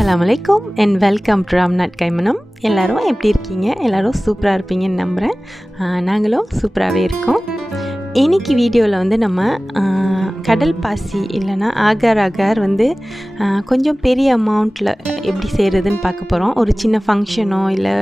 அஸ்ஸலாமு அலைக்கும் and welcome to Ramnath Kaimanam எல்லோரும் எப்படி இருக்கீங்க? எல்லோரும் சூப்பராக இருப்பீங்கன்னு நம்புகிறேன் நாங்களும் சூப்பராகவே இருக்கோம். இன்னைக்கு வீடியோவில் வந்து நம்ம கடல் பாசி இல்லைன்னா ஆகார் ஆகார் வந்து கொஞ்சம் பெரிய அமௌண்ட்டில் எப்படி செய்கிறதுன்னு பார்க்க போகிறோம் ஒரு சின்ன ஃபங்க்ஷனோ இல்லை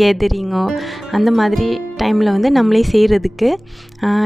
கேதரிங்கோ அந்த மாதிரி டைமில் வந்து நம்மளே செய்கிறதுக்கு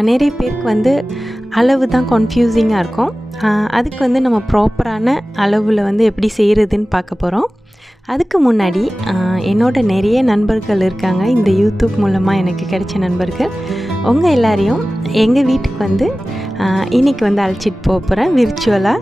நிறைய பேருக்கு வந்து அளவு தான் கன்ஃபியூசிங்காக இருக்கும். அதுக்கு வந்து நம்ம ப்ராப்பரான அளவில் வந்து எப்படி செய்கிறதுன்னு பார்க்க போகிறோம் அதுக்கு முன்னாடி என்னோட நிறைய நண்பர்கள் இருக்காங்க. இந்த யூடியூப் மூலமாக எனக்கு கிடைச்ச நண்பர்கள். உங்கள் எல்லாரையும் எங்கள் வீட்டுக்கு வந்து இன்றைக்கி இன்னைக்கு வந்து அழைச்சிட்டு போக போகிறேன் விர்ச்சுவலாக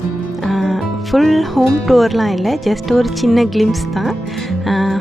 ஃபுல் ஹோம் டூர்லாம் இல்லை ஜஸ்ட் ஒரு சின்ன கிளிம்ஸ் தான்.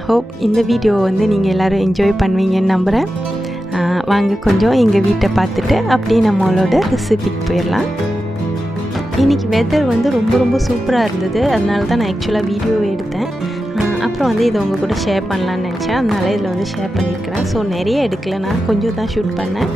ஹோப் இந்த வீடியோ வந்து நீங்கள் எல்லோரும் என்ஜாய் பண்ணுவீங்கன்னு நம்புகிறேன் வாங்க கொஞ்சம் எங்கள் வீட்டை பார்த்துட்டு அப்படியே நம்மளோட ரெசிபிக்கு போயிடலாம். இன்றைக்கி வெதர் வந்து ரொம்ப ரொம்ப சூப்பராக இருந்தது. அதனால தான் நான் ஆக்சுவலாக வீடியோவே எடுத்தேன். அப்புறம் வந்து இதை உங்கள் கூட ஷேர் பண்ணலான்னு நினச்சேன். அதனால் இதில் வந்து ஷேர் பண்ணியிருக்கிறேன். ஸோ நிறைய எடுக்கலை. நான் கொஞ்சம் தான் ஷூட் பண்ணேன்.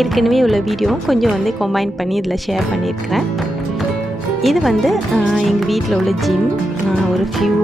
ஏற்கனவே உள்ள வீடியோவும் கொஞ்சம் வந்து கம்பைன் பண்ணி இதில் ஷேர் பண்ணியிருக்கிறேன். இது வந்து எங்கள் வீட்டில் உள்ள ஜிம் ஒரு few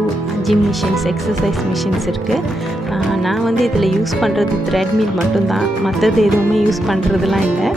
gym machines exercise machines இருக்குது நான் வந்து இதில் யூஸ் பண்ணுறது த்ரெட்மில் மட்டும்தான். மற்றது எதுவுமே யூஸ் பண்ணுறதுலாம் இல்லை.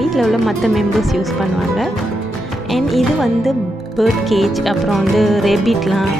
வீட்டில் உள்ள மற்ற மெம்பர்ஸ் யூஸ் பண்ணுவாங்க. அண்ட் இது வந்து பேர்ட் கேஜ் அப்புறம் வந்து ரெபிட்லாம்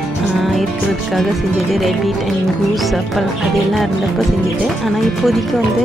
இருக்கிறதுக்காக செஞ்சது. ரெபிட் அண்ட் கூஸ் அப்பெல்லாம் அதெல்லாம் இருந்தப்போ செஞ்சது. ஆனால் இப்போதைக்கு வந்து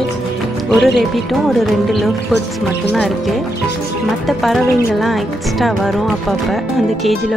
ஒரு ரெபிட்டும் ஒரு ரெண்டு லவ் பேர்ட்ஸ் மட்டும்தான் இருக்குது மற்ற பறவைங்கள்லாம் எக்ஸ்ட்ரா வரும் அப்பப்போ. அந்த கேஜில்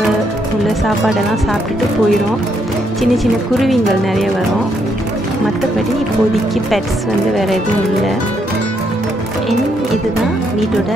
உள்ள சாப்பாடெல்லாம் சாப்பிட்டுட்டு போயிடும் சின்ன சின்ன குருவிங்கள் நிறைய வரும். மற்றபடி இப்போதைக்கு பெட்ஸ் வந்து வேறு எதுவும் இல்லை. என் இதுதான் வீட்டோட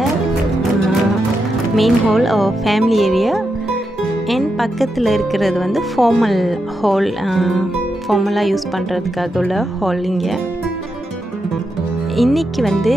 மெயின் ஹால் ஃபேமிலி ஏரியா என் பக்கத்தில் இருக்கிறது வந்து ஃபார்மல் ஹால் ஃபார்மலாக யூஸ் பண்ணுறதுக்காக உள்ள ஹால் இங்கே. இன்றைக்கி வந்து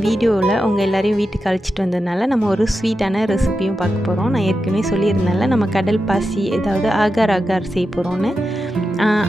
வீடியோவில் உங்கள் எல்லோரையும் வீட்டுக்கு அழைச்சிட்டு வந்ததுனால நம்ம ஒரு ஸ்வீட்டான ரெசிப்பியும் பார்க்க போகிறோம் நான் ஏற்கனவே சொல்லியிருந்தால நம்ம கடல் பாசி ஏதாவது ஆகார் ஆகார் செய்ய போகிறோன்னு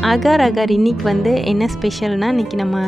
அகார் அகார் இன்றைக்கி வந்து என்ன ஸ்பெஷல்னால் இன்றைக்கி நம்ம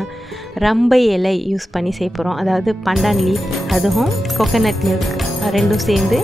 ரம்பை இலை யூஸ் பண்ணி செய்ய போகிறோம் அதாவது பண்டான் லீஃப் அதுவும் கொக்கனட் மில்க் ரெண்டும் சேர்ந்து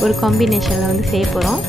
ஒரு காம்பினேஷனில் வந்து செய்ய போகிறோம்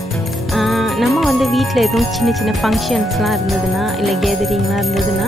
நம்ம வந்து வீட்டில் எதுவும் சின்ன சின்ன ஃபங்க்ஷன்ஸ்லாம் இருந்ததுன்னா இல்லை கேதரிங்லாம் இருந்ததுன்னா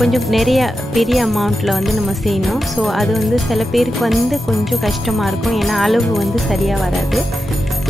கொஞ்சம் நிறைய பெரிய அமௌண்ட்டில் வந்து நம்ம செய்யணும். ஸோ அது வந்து சில பேருக்கு வந்து கொஞ்சம் கஷ்டமாக இருக்கும். ஏன்னா அளவு வந்து சரியாக வராது.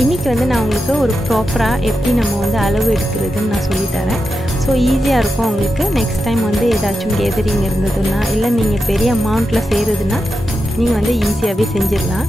இன்றைக்கி வந்து நான் உங்களுக்கு ஒரு ப்ராப்பராக எப்படி நம்ம வந்து அளவு எடுக்கிறதுன்னு நான் சொல்லித்தரேன் ஸோ ஈஸியாக இருக்கும் உங்களுக்கு. நெக்ஸ்ட் டைம் வந்து ஏதாச்சும் கேதரிங் இருந்ததுன்னா இல்லை நீங்கள் பெரிய அமௌண்ட்டில் செய்கிறதுனா நீங்கள் வந்து ஈஸியாகவே செஞ்சிடலாம்.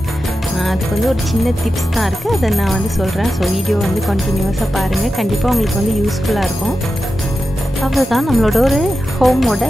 அதுக்கு வந்து ஒரு சின்ன டிப்ஸ் தான் இருக்குது அதை நான் வந்து சொல்கிறேன் ஸோ வீடியோ வந்து கண்டினியூஸாக பாருங்கள் கண்டிப்பாக உங்களுக்கு வந்து யூஸ்ஃபுல்லாக இருக்கும். அவ்வளோதான் நம்மளோட ஒரு ஹோமோட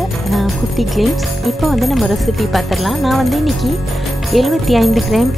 குட்டி கிளிம்ஸ் இப்போ வந்து நம்ம ரெசிபி பார்த்துடலாம். நான் வந்து இன்றைக்கி எழுபத்தி ஐந்து கிராம்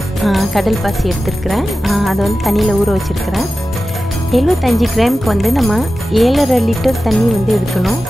கடல் பாசி எடுத்துருக்கிறேன். அதை வந்து தண்ணியில் ஊற வச்சுருக்கிறேன். எழுபத்தஞ்சு கிராமுக்கு வந்து நம்ம ஏழரை லிட்டர் தண்ணி வந்து எடுக்கணும்.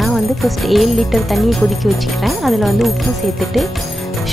நான் வந்து ஃபஸ்ட் ஏழு லிட்டர் தண்ணியை கொதிக்க வச்சுக்கிறேன் அதில் வந்து உப்பு சேர்த்துட்டு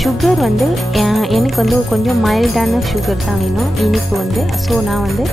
சுகர் வந்து எனக்கு வந்து கொஞ்சம் மைல்டான சுகர் தான் வேணும். இனிப்பு வந்து ஸோ நான் வந்து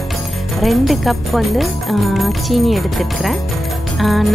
ரெண்டு கப் வந்து சீனி எடுத்துருக்கிறேன்.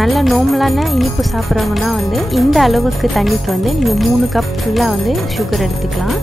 நல்ல நோம்பலான இனிப்பு சாப்பிட்றவங்கன்னா வந்து இந்த அளவுக்கு தண்ணிக்கு வந்து நீங்கள் மூணு கப் ஃபுல்லாக வந்து சுகர் எடுத்துக்கலாம்.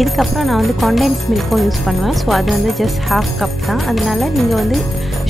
இதுக்கப்புறம் நான் வந்து கண்டென்ஸ் மில்க்கும் யூஸ் பண்ணுவேன். ஸோ அது வந்து ஜஸ்ட் ஹாஃப் கப் தான். அதனால் நீங்கள் வந்து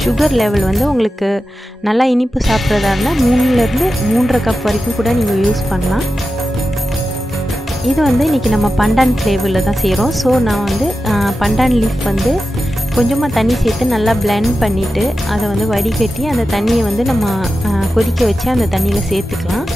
சுகர் லெவல் வந்து உங்களுக்கு நல்லா இனிப்பு சாப்பிட்றதா இருந்தால் மூணுலேருந்து மூன்றரை கப் வரைக்கும் கூட நீங்கள் யூஸ் பண்ணலாம். இது வந்து இன்றைக்கி நம்ம பண்டான் ஃப்ளேவரில் தான் செய்கிறோம் ஸோ நான் வந்து பண்டான் லீஃப் வந்து கொஞ்சமாக தண்ணி சேர்த்து நல்லா பிளெண்ட் பண்ணிவிட்டு அதை வந்து வடிகட்டி அந்த தண்ணியை வந்து நம்ம கொதிக்க வச்சு அந்த தண்ணியில் சேர்த்துக்கலாம்.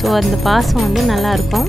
ஸோ அந்த பாசம் வந்து நல்லாயிருக்கும்.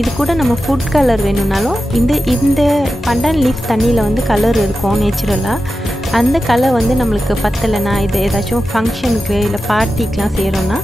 இது கூட நம்ம ஃபுட் கலர் வேணும்னாலும் இந்த இந்த பண்டன் லீஃப் தண்ணியில் வந்து கலர் இருக்கும் நேச்சுரலாக அந்த கலர் வந்து நம்மளுக்கு பத்தலைனா இது ஏதாச்சும் ஃபங்க்ஷனுக்கு இல்லை பார்ட்டிக்கெலாம் செய்கிறோன்னா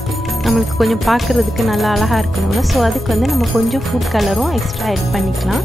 நம்மளுக்கு கொஞ்சம் பார்க்குறதுக்கு நல்லா அழகாக இருக்கணும்ல. ஸோ அதுக்கு வந்து நம்ம கொஞ்சம் ஃபுட் கலரும் எக்ஸ்ட்ரா ஆட் பண்ணிக்கலாம்.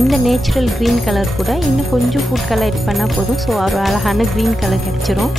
இந்த நேச்சுரல் க்ரீன் கலர் கூட இன்னும் கொஞ்சம் ஃபுட் கலர் பண்ணால் போதும். ஸோ ஒரு அழகான க்ரீன் கலர் கிடச்சிரும்.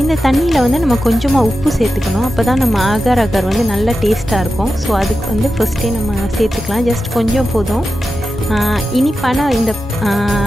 இந்த தண்ணியில் வந்து நம்ம கொஞ்சமாக உப்பு சேர்த்துக்கணும். அப்போ தான் நம்ம ஆகார் ஆகார் வந்து நல்ல டேஸ்ட்டாக இருக்கும். ஸோ அதுக்கு வந்து ஃபஸ்ட்டே நம்ம சேர்த்துக்கலாம். ஜஸ்ட் கொஞ்சம் போதும். இனிப்பான இந்த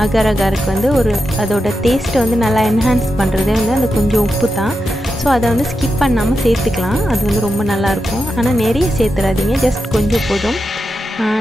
ஆகார் ஆகாருக்கு வந்து ஒரு அதோட டேஸ்ட்டை வந்து நல்லா என்ஹான்ஸ் பண்ணுறதே வந்து அந்த கொஞ்சம் உப்பு தான். ஸோ அதை வந்து ஸ்கிப் பண்ணாமல் சேர்த்துக்கலாம். அது வந்து ரொம்ப நல்லாயிருக்கும் ஆனால் நிறைய சேர்த்துறாதீங்க. ஜஸ்ட் கொஞ்சம் போதும்.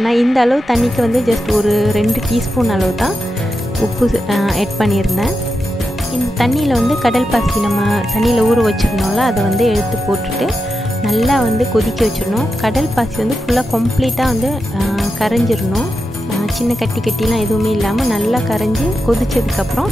நான் இந்த அளவு தண்ணிக்கு வந்து ஜஸ்ட் ஒரு ரெண்டு டீஸ்பூன் அளவு தான் உப்பு ஆட் பண்ணியிருந்தேன். இந்த தண்ணியில் வந்து கடல் பாசி நம்ம தண்ணியில் ஊற வச்சுருந்தோம்ல அதை வந்து எடுத்து போட்டுட்டு நல்லா வந்து கொதிக்க வச்சிடணும். கடல் பாசி வந்து ஃபுல்லாக கம்ப்ளீட்டாக வந்து கரைஞ்சிடணும். சின்ன கட்டி கட்டிலாம் எதுவுமே இல்லாமல் நல்லா கரைஞ்சி கொதிச்சதுக்கப்புறம்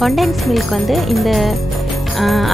கொண்டென்ஸ் மில்க் வந்து இந்த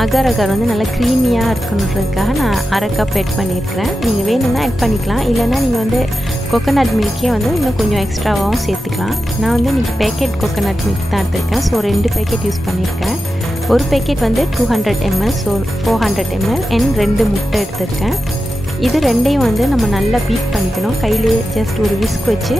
அகர் அகர் வந்து நல்லா க்ரீமியாக இருக்கணுன்றதுக்காக நான் அரை கப் ஆட் பண்ணியிருக்கிறேன். நீங்கள் வேணும்னா ஆட் பண்ணிக்கலாம். இல்லைன்னா நீங்கள் வந்து கொக்கனட் மில்க்கே வந்து இன்னும் கொஞ்சம் எக்ஸ்ட்ராவாகவும் சேர்த்துக்கலாம். நான் வந்து இன்றைக்கி பேக்கெட் கொக்கனட் மில்க் தான் எடுத்திருக்கேன். ஸோ ரெண்டு பேக்கெட் யூஸ் பண்ணியிருக்கேன். ஒரு பேக்கெட் வந்து two hundred ml so four hundred ml and ரெண்டு முட்டை எடுத்திருக்கேன். இது ரெண்டையும் வந்து நம்ம நல்லா பீட் பண்ணிக்கணும். கையிலே ஜஸ்ட் ஒரு விஸ்க் வச்சு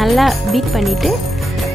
நல்லா பீட் பண்ணிவிட்டு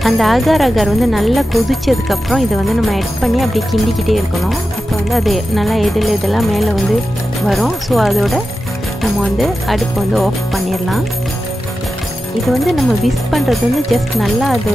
அந்த அகார் அகார் வந்து நல்லா கொதிச்சதுக்கப்புறம் இதை வந்து நம்ம ஆட் பண்ணி அப்படியே கிண்டிக்கிட்டே இருக்கணும். அப்போ வந்து அது நல்லா எதில் இதெல்லாம் மேலே வந்து வரும். ஸோ அதோட நம்ம வந்து அடுப்பு வந்து ஆஃப் பண்ணிடலாம். இது வந்து நம்ம விஸ் பண்ணுறது வந்து ஜஸ்ட் நல்லா அது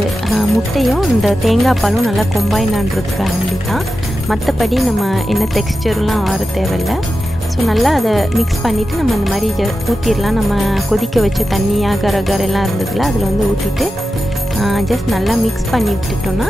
முட்டையும் இந்த தேங்காய் பாலும் நல்லா கொம்பாயினான்றதுக்காக வேண்டி தான். மற்றபடி நம்ம என்ன டெக்ஸ்டர்லாம் வர தேவையில்லை. ஸோ நல்லா அதை மிக்ஸ் பண்ணிவிட்டு நம்ம இந்த மாதிரி ஊற்றிடலாம் நம்ம கொதிக்க வச்ச தண்ணி அகர் அகர் எல்லாம் இருந்ததில்ல அதில் வந்து ஊற்றிட்டு ஜஸ்ட் நல்லா மிக்ஸ் பண்ணி விட்டுட்டோன்னா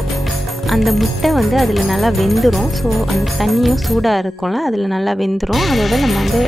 அந்த முட்டை வந்து அதில் நல்லா வெந்துடும் ஸோ அந்த தண்ணியும் சூடாக இருக்கும்ல அதில் நல்லா வெந்துடும் அதோட நம்ம வந்து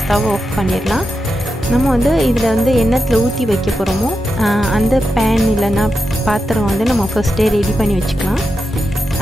ஸ்டவ் ஆஃப் பண்ணிடலாம். நம்ம வந்து இதில் வந்து எண்ணத்தில் ஊற்றி வைக்க போகிறோமோ அந்த பேன் இல்லைன்னா பாத்திரம் வந்து நம்ம ஃபஸ்ட்டே ரெடி பண்ணி வச்சுக்கலாம்.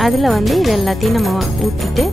அதில் வந்து இது எல்லாத்தையும் நம்ம ஊற்றிட்டு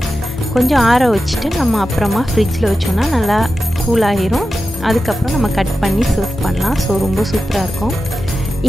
கொஞ்சம் ஆற வச்சுட்டு நம்ம அப்புறமா ஃப்ரிட்ஜில் வச்சோன்னா நல்லா கூல் ஆகிரும் அதுக்கப்புறம் நம்ம கட் பண்ணி சர்வ் பண்ணலாம். ஸோ ரொம்ப சூப்பராக இருக்கும்.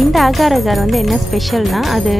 இந்த அகாரகார் வந்து என்ன ஸ்பெஷல்னால் அது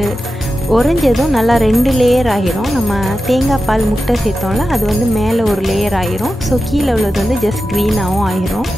உறைஞ்சதும் நல்லா ரெண்டு லேயர் ஆகிரும். நம்ம தேங்காய் பால் முட்டை சேர்த்தோம்ல அது வந்து மேலே ஒரு லேயர் ஆகிரும். ஸோ கீழே உள்ளது வந்து ஜஸ்ட் க்ரீனாகவும் ஆகிரும்.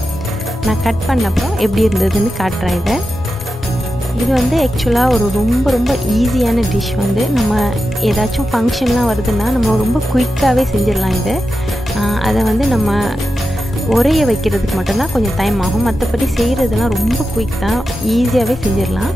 நான் கட் பண்ணப்போ எப்படி இருந்ததுன்னு காட்டுறேன் இதை. இது வந்து ஆக்சுவலாக ஒரு ரொம்ப ரொம்ப ஈஸியான டிஷ் வந்து நம்ம ஏதாச்சும் ஃபங்க்ஷன்லாம் வருதுன்னா நம்ம ரொம்ப குயிக்காகவே செஞ்சிடலாம் இது. அதை வந்து நம்ம உரைய வைக்கிறதுக்கு மட்டும்தான் கொஞ்சம் டைம் ஆகும். மற்றபடி செய்கிறதுலாம் ரொம்ப குயிக் தான். ஈஸியாகவே செஞ்சிடலாம்.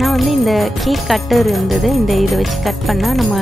நான் வந்து இந்த கேக் கட்டர் இருந்தது இந்த இதை வச்சு கட் பண்ணால் நம்ம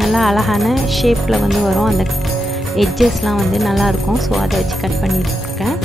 நல்லா அழகான ஷேப்பில் வந்து வரும். அந்த எட்ஜஸ்லாம் வந்து நல்லாயிருக்கும் ஸோ அதை வச்சு கட் பண்ணியிருக்கேன்.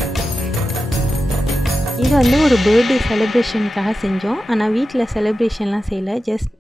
இது வந்து ஒரு பர்த்டே செலிப்ரேஷனுக்காக செஞ்சோம். ஆனால் வீட்டில் செலிப்ரேஷன்லாம் செய்யலை. ஜஸ்ட்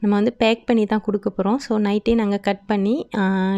நம்ம வந்து பேக் பண்ணி தான் கொடுக்க போகிறோம் ஸோ நைட்டே நாங்கள் கட் பண்ணி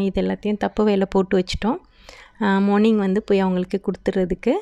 இது எல்லாத்தையும் தப்பு வேலை போட்டு வச்சிட்டோம். மார்னிங் வந்து போய் அவங்களுக்கு கொடுத்துறதுக்கு.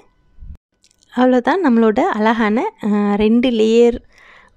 அவ்வளோதான் நம்மளோட அழகான ரெண்டு லேயர்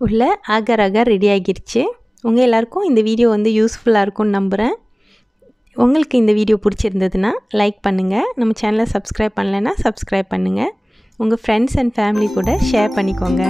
உள்ள அகர் அகர் ரெடி ஆகிருச்சு. உங்கள் எல்லாருக்கும் இந்த வீடியோ வந்து யூஸ்ஃபுல்லாக இருக்கும்னு நம்புகிறேன் உங்களுக்கு இந்த வீடியோ பிடிச்சிருந்ததுன்னா லைக் பண்ணுங்கள் நம்ம சேனலை சப்ஸ்கிரைப் பண்ணலைன்னா சப்ஸ்கிரைப் பண்ணுங்கள் உங்கள் ஃப்ரெண்ட்ஸ் அண்ட் ஃபேமிலி கூட ஷேர் பண்ணிக்கோங்க.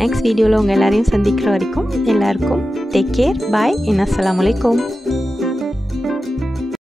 நெக்ஸ்ட் வீடியோவில் உங்கள் எல்லாரையும் சந்திக்கிற வரைக்கும் எல்லாருக்கும் டேக் கேர் பாய் என்ன அஸ்லாம் வலைக்கம்